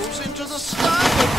goes into the starboard.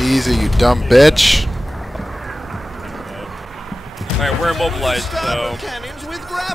Easy, you dumb bitch. Alright, we're immobilized, so... Starboard.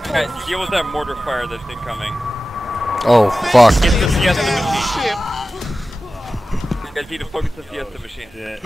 Okay, deal with that mortar fire that's incoming. Oh, fuck. Get the Fiesta machine. You guys need to focus the Fiesta machine. Yeah.